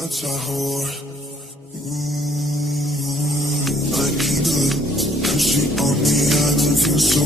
such a whore. Mm-hmm. I keep it, and she on me, I don't feel so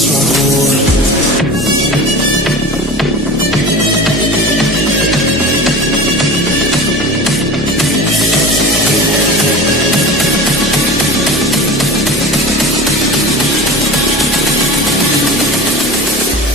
You're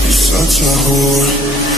Such a whore.